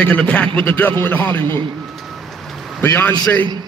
making the pact with the devil in Hollywood. Beyonce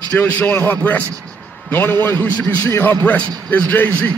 still showing her breast. The only one who should be seeing her breast is Jay-Z.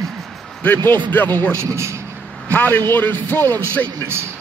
They both devil worshippers. Hollywood is full of Satanists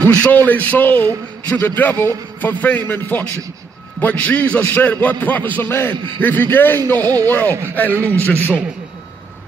who sold their soul to the devil for fame and fortune. But Jesus said, what profits a man if he gain the whole world and lose his soul?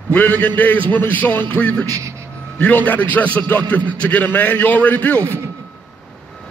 We're living in days women showing cleavage. You don't got to dress seductive to get a man. You're already beautiful.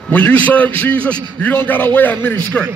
When you serve Jesus, you don't got to wear a mini skirt.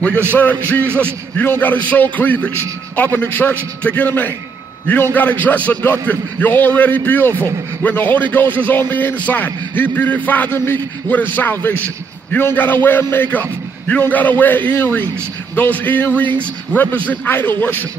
When you serve Jesus, you don't got to show cleavage up in the church to get a man. You don't got to dress seductive. You're already beautiful. When the Holy Ghost is on the inside, He beautified the meek with His salvation. You don't got to wear makeup. You don't got to wear earrings. Those earrings represent idol worship.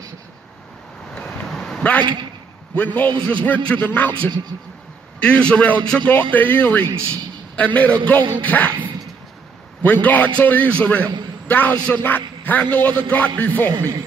Back when Moses went to the mountain, Israel took off their earrings and made a golden calf. When God told Israel, Thou shalt not have no other God before me.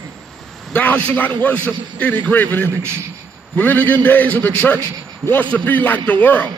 Thou shalt not worship any graven image. We're living in days of the church wants to be like the world.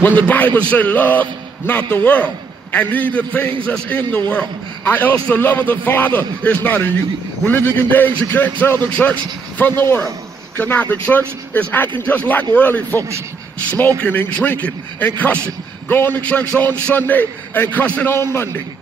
When the Bible says, Love not the world, and the things that's in the world. I else the love of the Father is not in you. We're living in days you can't tell the church from the world. Because now the church is acting just like worldly folks, smoking and drinking and cussing, going to church on Sunday and cussing on Monday.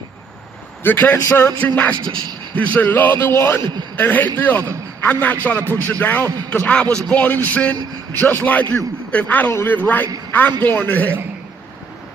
You can't serve two masters. He said, love the one and hate the other. I'm not trying to put you down because I was born in sin just like you. If I don't live right, I'm going to hell.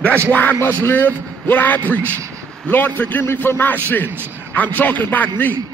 That's why I must live what I preach. Lord, forgive me for my sins. I'm talking about me.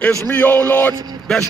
It's me, oh Lord, that's